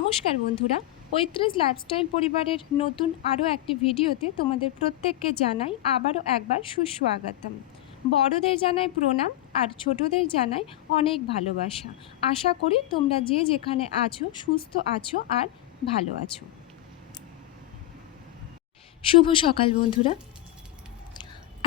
নমস্কার বন্ধুরা পঁয়ত্রিশ লাইফস্টাইল পরিবারের নতুন আরও একটি ভিডিওতে তোমাদের প্রত্যেককে জানাই আবারও একবার সুস্বাগতম। বড়দের জানাই প্রণাম আর ছোটদের জানাই অনেক ভালোবাসা। আশা করি তোমরা যে যেখানে আছো, সুস্থ আছো আর ভালো আছো। শুভ সকাল বন্ধুরা।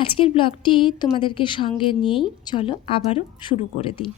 আজকের ব্লগটি তোমাদেরকে সঙ্গে নিয়েই চলো আবারও শুরু করে দিই।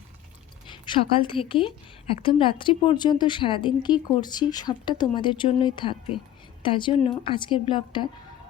সকাল থেকে একদম রাত্রি পর্যন্ত সারাদিন কী করছি সবটা তোমাদের জন্যই থাকবে। তার জন্য আজকের ব্লগটা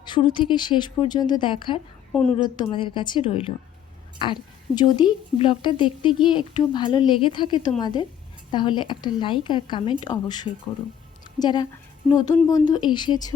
শুরু থেকে শেষ পর্যন্ত দেখার অনুরোধ তোমাদের কাছে রইল। আর যদি ব্লগটা দেখতে গিয়ে একটু ভালো লেগে থাকে তোমাদের, তাহলে একটা লাইক আর কমেন্ট অবশ্যই করো। যারা নতুন বন্ধু এসেছ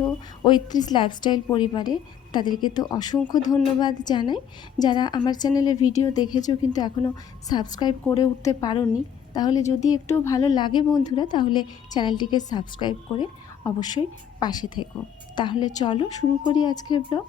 ঐত্রিশ লাইফস্টাইল পরিবারে তাদেরকে তো অসংখ্য ধন্যবাদ জানাই। যারা আমার চ্যানেলে ভিডিও দেখেছ কিন্তু এখনও সাবস্ক্রাইব করে উঠতে পারোনি, তাহলে যদি একটু ভালো লাগে বন্ধুরা, তাহলে চ্যানেলটিকে সাবস্ক্রাইব করে অবশ্যই পাশে থেকো। তাহলে চলো শুরু করি আজকের ব্লগ।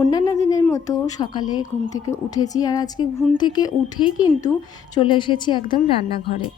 অন্যান্য দিনের মতো সকালে ঘুম থেকে উঠেছি, আর আজকে ঘুম থেকে উঠেই কিন্তু চলে এসেছি একদম রান্নাঘরে।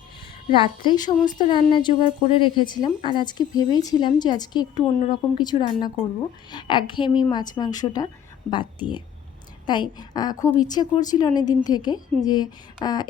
রাত্রেই সমস্ত রান্নার জোগাড় করে রেখেছিলাম আর আজকে ভেবেইছিলাম যে আজকে একটু অন্যরকম কিছু রান্না করব, একঘেয়েমি মাছ মাংসটা বাদ দিয়ে। তাই খুব ইচ্ছে করছিল অনেক দিন থেকে যে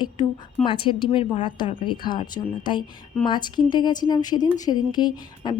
একটু মাছের ডিমের বড়ার তরকারি খাওয়ার জন্য। তাই মাছ কিনতে গেছিলাম সেদিন, সেদিনকেই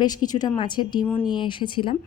বেশ কিছুটা মাছের ডিমও নিয়ে এসেছিলাম।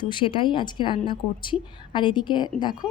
তো সেটাই আজকে রান্না করছি। আর এদিকে দেখো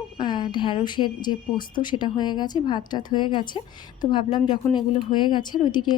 ঢ্যাঁড়সের যে পোস্ত সেটা হয়ে গেছে, ভাত টাত হয়ে গেছে। তো ভাবলাম যখন এগুলো হয়ে গেছে আর ওইদিকে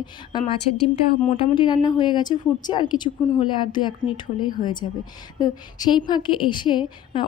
মাছের ডিমটা মোটামুটি রান্না হয়ে গেছে, ফুটছে। আর কিছুক্ষণ হলে আর দু এক মিনিট হলেই হয়ে যাবে। তো সেই ফাঁকে এসে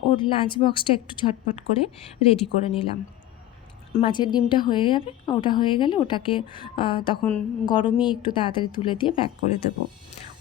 ওর লাঞ্চ বক্সটা একটু ঝটপট করে রেডি করে নিলাম। মাছের ডিমটা হয়ে যাবে, ওটা হয়ে গেলে ওটাকে তখন গরমই একটু তাড়াতাড়ি তুলে দিয়ে প্যাক করে দেবো।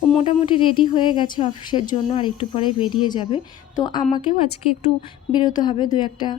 ও মোটামুটি রেডি হয়ে গেছে অফিসের জন্য, আর একটু পরে বেরিয়ে যাবে। তো আমাকেও আজকে একটু বেরোতে হবে, দু একটা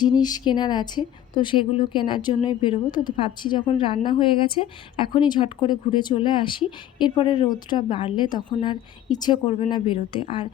জিনিস কেনার আছে। তো সেগুলো কেনার জন্যই বেরোবো। তো ভাবছি যখন রান্না হয়ে গেছে, এখনই ঝট করে ঘুরে চলে আসি। এরপরে রোদটা বাড়লে তখন আর ইচ্ছে করবে না বেরোতে। আর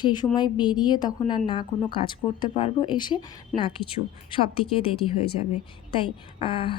সেই সময় বেরিয়ে তখন আর না কোনো কাজ করতে পারব এসে, না কিছু। সব দিকে দেরি হয়ে যাবে। তাই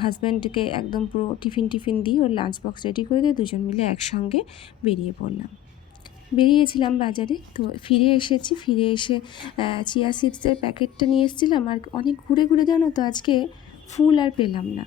হাজব্যান্ডকে একদম পুরো টিফিন টিফিন দিয়ে ওর লাঞ্চ বক্স রেডি করে দিয়ে দুজন মিলে একসঙ্গে বেরিয়ে পড়লাম। বেরিয়েছিলাম বাজারে। তো ফিরে এসেছি, ফিরে এসে চিয়া সিডসের প্যাকেটটা নিয়ে এসেছিলাম। আর অনেক ঘুরে ঘুরে জানো তো, আজকে ফুল আর পেলাম না।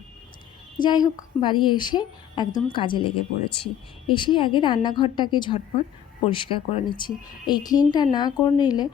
যাই হোক, বাড়ি এসে একদম কাজে লেগে পড়েছি। এসেই আগে রান্নাঘরটাকে ঝটপট পরিষ্কার করে নিচ্ছি। এই ক্লিনটা না করে নিলে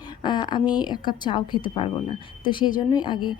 আমি এক কাপ চাও খেতে পারব না। তো সেই জন্যই আগে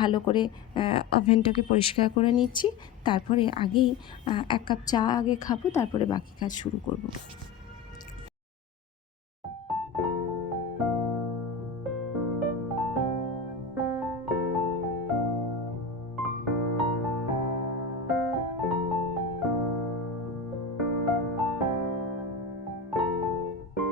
ভালো করে ওভেনটাকে পরিষ্কার করে নিচ্ছি। তারপরে আগেই এক কাপ চা আগে খাব, তারপরে বাকি কাজ শুরু করব।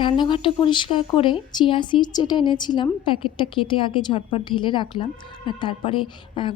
রান্নাঘরটা পরিষ্কার করে চিয়া সিড যেটা এনেছিলাম, প্যাকেটটা কেটে আগে ঝটপট ঢেলে রাখলাম। আর তারপরে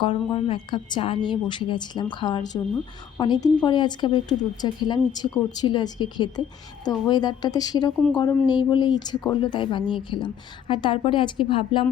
গরম গরম এক কাপ চা নিয়ে বসে গেছিলাম খাওয়ার জন্য। অনেক দিন পরে আজকে আবার একটু দুধ চা খেলাম, ইচ্ছে করছিল আজকে খেতে। তো ওয়েদারটাতে সেরকম গরম নেই বলে ইচ্ছে করল, তাই বানিয়ে খেলাম। আর তারপরে আজকে ভাবলাম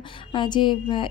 যে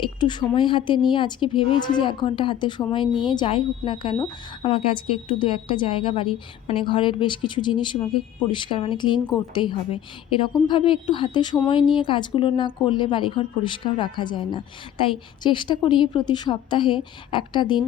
একটু সময় হাতে নিয়ে, আজকে ভেবেইছি যে এক ঘণ্টা হাতে সময় নিয়ে যাই হোক না কেন, আমাকে আজকে একটু দু একটা জায়গা বাড়ির মানে ঘরের বেশ কিছু জিনিস আমাকে পরিষ্কার মানে ক্লিন করতেই হবে। এরকমভাবে একটু হাতে সময় নিয়ে কাজগুলো না করলে বাড়িঘর পরিষ্কার রাখা যায় না। তাই চেষ্টা করি প্রতি সপ্তাহে একটা দিন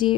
যে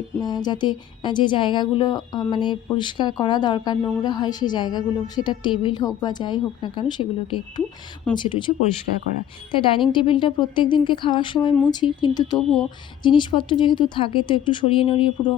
যাতে যে জায়গাগুলো মানে পরিষ্কার করা দরকার, নোংরা হয় সেই জায়গাগুলো, সেটা টেবিল হোক বা যাই হোক না কেন সেগুলোকে একটু মুছে টুছে পরিষ্কার করা। তাই ডাইনিং টেবিলটা প্রত্যেক দিনকে খাওয়ার সময় মুছি, কিন্তু তবুও জিনিসপত্র যেহেতু থাকে, তো একটু সরিয়ে নড়িয়ে পুরো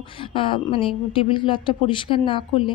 মানে টেবিল ক্লথটা পরিষ্কার না করলে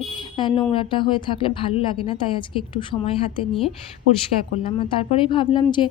নোংরাটা হয়ে থাকলে ভালো লাগে না। তাই আজকে একটু সময় হাতে নিয়ে পরিষ্কার করলাম। আর তারপরেই ভাবলাম যে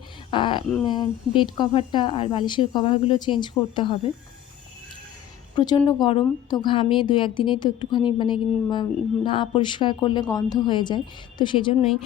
বেড কভারটা আর বালিশের কভারগুলো চেঞ্জ করতে হবে। প্রচণ্ড গরম, তো ঘামে দু একদিনেই তো একটুখানি মানে না পরিষ্কার করলে গন্ধ হয়ে যায়। তো সেজন্যই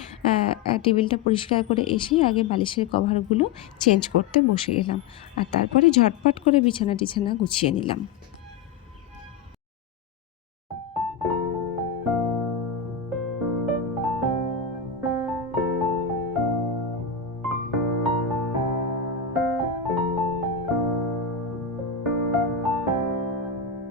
টেবিলটা পরিষ্কার করে এসেই আগে বালিশের কভারগুলো চেঞ্জ করতে বসে গেলাম আর তারপরে ঝটপট করে বিছানা টিছানা গুছিয়ে নিলাম।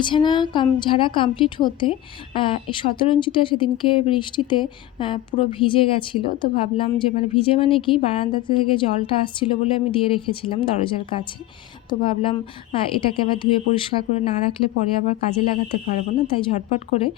বিছানা কাম, ঝাড়া কমপ্লিট হতে শতরঞ্জিটা সেদিনকে বৃষ্টিতে পুরো ভিজে গেছিল। তো ভাবলাম যে মানে ভিজে মানে কি? বারান্দাতে থেকে জলটা আসছিল বলে আমি দিয়ে রেখেছিলাম দরজার কাছে। তো ভাবলাম এটাকে আবার ধুয়ে পরিষ্কার করে না রাখলে পরে আবার কাজে লাগাতে পারব না। তাই ঝটপট করে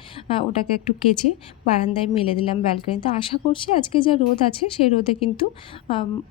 ওটাকে একটু কেচে বারান্দায় মেলে দিলাম ব্যালকনিতে আশা করছি আজকে যা রোদ আছে, সেই রোদে কিন্তু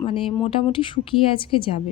মানে মোটামুটি শুকিয়ে আজকে যাবে।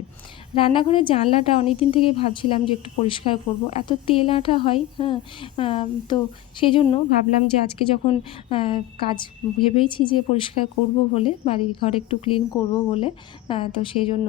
রান্নাঘরের জানলাটা অনেক দিন থেকেই ভাবছিলাম যে একটু পরিষ্কার করব। এত তেল আঠা হয় হ্যাঁ তো সেই জন্য ভাবলাম যে আজকে যখন কাজ ভেবেইছি যে পরিষ্কার করব বলে, বাড়ির ঘর একটু ক্লিন করব বলে তো সেই জন্য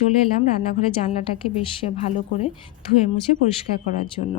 চলে এলাম রান্নাঘরের জানলাটাকে বেশ ভালো করে ধুয়ে মুছে পরিষ্কার করার জন্য।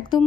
একদম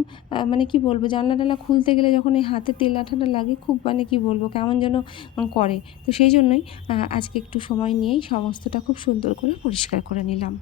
মানে কি বলব, জানলা খুলতে গেলে যখন এই হাতে তেল আঠাটা লাগে, খুব মানে কি বলব, কেমন যেন করে। তো সেই জন্যই আজকে একটু সময় নিয়েই সমস্তটা খুব সুন্দর করে পরিষ্কার করে নিলাম।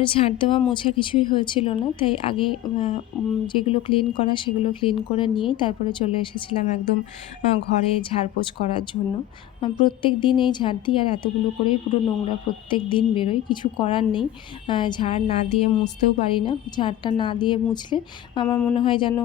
ঘর ঝাড় দেওয়া মোছা কিছুই হয়েছিল না। তাই আগে যেগুলো ক্লিন করা সেগুলো ক্লিন করে নিয়েই তারপরে চলে এসেছিলাম একদম ঘরে ঝাড়পোছ করার জন্য। প্রত্যেক দিন এই ঝাড় দিই আর এতগুলো করেই পুরো নোংরা প্রত্যেক দিন বেরোয় কিছু করার নেই। ঝাড় না দিয়ে মুছতেও পারি না। ঝাড়টা না দিয়ে মুছলে আমার মনে হয় যেন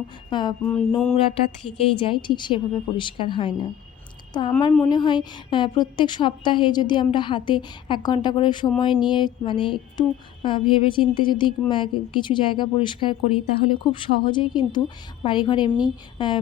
নোংরাটা থেকেই যায়। ঠিক সেভাবে পরিষ্কার হয় না। তো আমার মনে হয় প্রত্যেক সপ্তাহে যদি আমরা হাতে এক ঘণ্টা করে সময় নিয়ে মানে একটু আহ, ভেবেচিন্তে যদি কিছু জায়গা পরিষ্কার করি তাহলে খুব সহজেই কিন্তু বাড়িঘর এমনি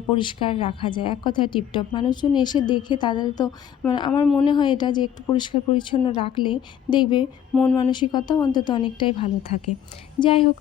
পরিষ্কার রাখা যায়। এক কথায় টিপটপ। মানুষজন এসে দেখে তাদের তো মানে আমার মনে হয় এটা যে একটু পরিষ্কার পরিচ্ছন্ন রাখলে দেখবে মন মানসিকতাও অন্তত অনেকটাই ভালো থাকে। যাই হোক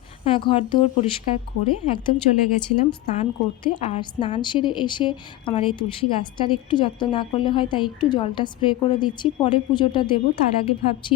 ঘর দুয়ার পরিষ্কার করে একদম চলে গেছিলাম স্নান করতে। আর স্নান সেরে এসে আমার এই তুলসী গাছটার একটু যত্ন না করলে হয় তাই একটু জলটা স্প্রে করে দিচ্ছি। পরে পুজোটা দেবো। তার আগে ভাবছি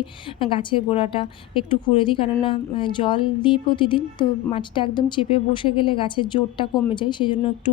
গাছের গোড়াটা একটু খুঁড়ে দিই। কেননা জল দিই প্রতিদিন। তো মাটিটা একদম চেপে বসে গেলে গাছের জোরটা কমে যায়। সেই জন্য একটু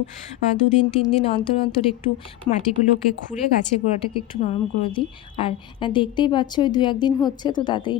দুদিন, তিন দিন অন্তর অন্তর একটু মাটিগুলোকে খুঁড়ে গাছের গোড়াটাকে একটু নরম করে দিই। আর দেখতেই পাচ্ছ, ওই দু একদিন হচ্ছে তো তাতেই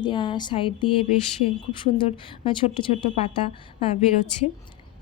সাইড দিয়ে বেশ, খুব সুন্দর ছোট্ট ছোট্ট পাতা বেরোচ্ছে।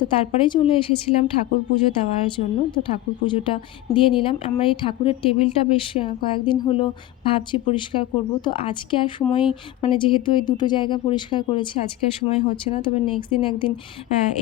তো তারপরেই চলে এসেছিলাম ঠাকুর পুজো দেওয়ার জন্য। তো ঠাকুর পুজোটা দিয়ে নিলাম। আমার এই ঠাকুরের টেবিলটা বেশ কয়েকদিন হলো ভাবছি পরিষ্কার করব। তো আজকে আর সময় মানে যেহেতু এই দুটো জায়গা পরিষ্কার করেছি, আজকে আর সময় হচ্ছে না। তবে নেক্সট দিন একদিন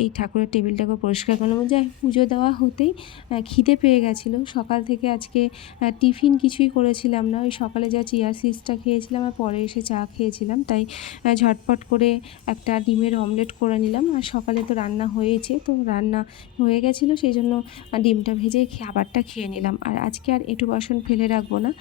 এই ঠাকুরের টেবিলটাকে পরিষ্কার করে নেব। যাই পুজো দেওয়া হতেই খিদে পেয়ে গেছিল। সকাল থেকে আজকে টিফিন কিছুই করেছিলাম না। ওই সকালে যা চিয়া সিডসটা খেয়েছিলাম আর পরে এসে চা খেয়েছিলাম। তাই ঝটপট করে একটা ডিমের অমলেট করে নিলাম। আর সকালে তো রান্না হয়েছে তো রান্না হয়ে গেছিল, সেই জন্য ডিমটা ভেজে খাবারটা খেয়ে নিলাম। আর আজকে আর এটু বাসন ফেলে রাখব না।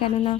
কেননা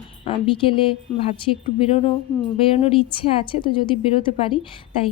বিকেলে ভাবছি একটু বেরোনো বেরোনোর ইচ্ছে আছে, তো যদি বেরোতে পারি, তাই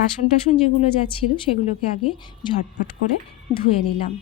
বাসন টাসন যেগুলো যাচ্ছিল সেগুলোকে আগে ঝটপট করে ধুয়ে নিলাম।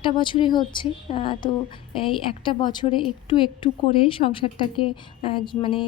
একটা বছরই হচ্ছে তো এই একটা বছরে একটু একটু করে সংসারটাকে মানে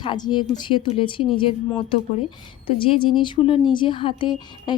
সাজিয়ে গুছিয়ে তুলেছি নিজের মতো করে। তো যে জিনিসগুলো নিজে হাতে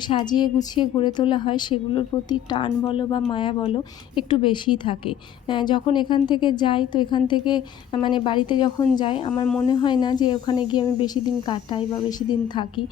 সাজিয়ে গুছিয়ে গড়ে তোলা হয় সেগুলোর প্রতি টান বলো বা মায়া বলো একটু বেশিই থাকে। যখন এখান থেকে যাই তো এখান থেকে মানে বাড়িতে যখন যাই আমার মনে হয় না যে ওখানে গিয়ে আমি বেশি দিন কাটাই বা বেশি দিন থাকি।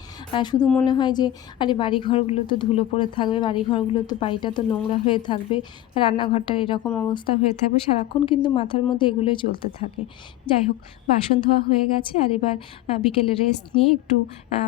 শুধু মনে হয় যে, আরে বাড়ি ঘরগুলো তো ধুলো পড়ে থাকবে বাড়ি ঘরগুলো তো বাড়িটা তো নোংরা হয়ে থাকবে রান্নাঘরটার এরকম অবস্থা হয়ে থাকবে, সারাক্ষণ কিন্তু মাথার মধ্যে এগুলোই চলতে থাকে। যাই হোক, বাসন ধোয়া হয়ে গেছে আর এবার বিকেলে রেস্ট নিয়ে একটু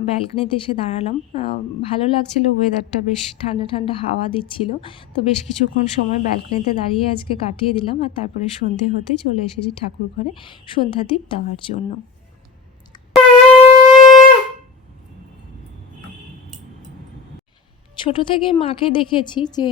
ব্যালকনিতে এসে দাঁড়ালাম। ভালো লাগছিল ওয়েদারটা বেশ ঠান্ডা ঠান্ডা হাওয়া দিচ্ছিল। তো বেশ কিছুক্ষণ সময় ব্যালকনিতে দাঁড়িয়ে আজকে কাটিয়ে দিলাম আর তারপরে সন্ধে হতে চলে এসেছি ঠাকুর ঘরে সন্ধ্যা দ্বীপ দেওয়ার জন্য। ছোট থেকে মাকে দেখেছি যে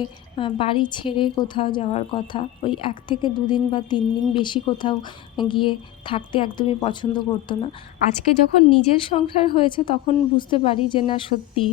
বাড়ি ছেড়ে কোথাও যাওয়ার কথা। ওই এক থেকে দুদিন বা তিন দিন বেশি কোথাও গিয়ে থাকতে একদমই পছন্দ করতো না। আজকে যখন নিজের সংসার হয়েছে তখন বুঝতে পারি যে, না, সত্যি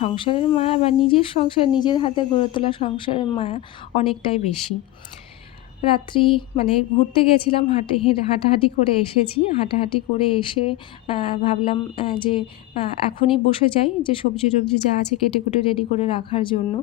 সংসারের মায়া বা নিজের সংসার নিজের হাতে গড়ে তোলা সংসারের মায়া অনেকটাই বেশি। রাত্রি মানে ঘুরতে গেছিলাম, হাঁটে হেঁটে, হাঁটাহাঁটি করে এসেছি। হাঁটাহাঁটি করে এসে ভাবলাম যে এখনই বসে যাই, যে, সবজি টবজি যা আছে কেটে কুটে রেডি করে রাখার জন্য।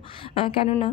কেননা,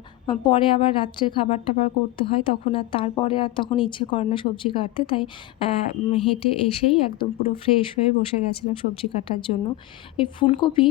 পরে আবার রাত্রে খাবার টাবার করতে হয়, তখন আর তারপরে আর তখন ইচ্ছে করে না সবজি কাটতে। তাই হেঁটে এসেই একদম পুরো ফ্রেশ হয়ে বসে গেছিলাম সবজি কাটার জন্য। এই ফুলকপি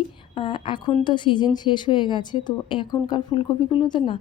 এখন তো সিজন শেষ হয়ে গেছে, তো এখনকার ফুলকপিগুলোতে না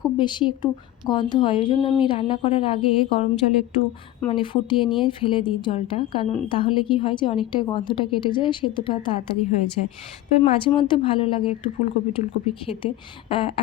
খুব বেশি একটু গন্ধ হয়। ওই জন্য আমি রান্না করার আগে গরম জলে একটু মানে ফুটিয়ে নিয়ে ফেলে দিই জলটা। কারণ তাহলে কি হয় যে অনেকটাই গন্ধটা কেটে যায়, সেদ্ধটা তাড়াতাড়ি হয়ে যায়। তবে মাঝে মধ্যে ভালো লাগে একটু ফুলকপি টুলকপি খেতে।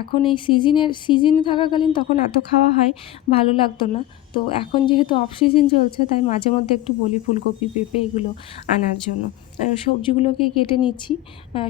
এখন এই সিজনের, সিজনে থাকাকালীন তখন এত খাওয়া হয়, ভালো লাগতো না। তো এখন যেহেতু অফ সিজন চলছে, তাই মাঝে মধ্যে একটু বলি ফুলকপি, পেঁপে এগুলো আনার জন্য। সবজিগুলোকে কেটে নিচ্ছি।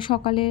সকালে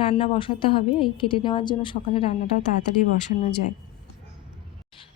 রান্না বসাতে হবে। এই কেটে নেওয়ার জন্য সকালে রান্নাটাও তাড়াতাড়ি বসানো যায়।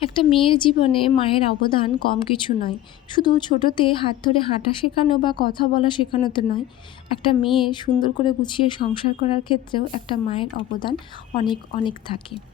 একটা মেয়ের জীবনে মায়ের অবদান কম কিছু নয়। শুধু ছোটতে হাত ধরে হাঁটা শেখানো বা কথা বলা শেখানো তো নয়, একটা মেয়ে সুন্দর করে গুছিয়ে সংসার করার ক্ষেত্রেও একটা মায়ের অবদান অনেক অনেক থাকে।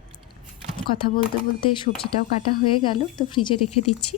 কথা বলতে বলতে সবজিটাও কাটা হয়ে গেল, তো ফ্রিজে রেখে দিচ্ছি।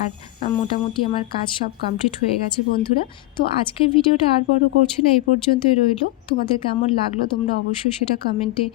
আর মোটামুটি আমার কাজ সব কমপ্লিট হয়ে গেছে বন্ধুরা। তো আজকের ভিডিওটা আর বড় করছে না, এই পর্যন্তই রইল। তোমাদের কেমন লাগল তোমরা অবশ্যই সেটা কমেন্টে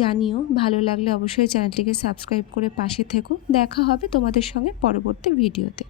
জানিও। ভালো লাগলে অবশ্যই চ্যানেলটিকে সাবস্ক্রাইব করে পাশে থেকো। দেখা হবে তোমাদের সঙ্গে পরবর্তী ভিডিওতে।